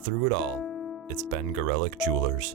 Through it all, it's Ben Gorelick Jewelers.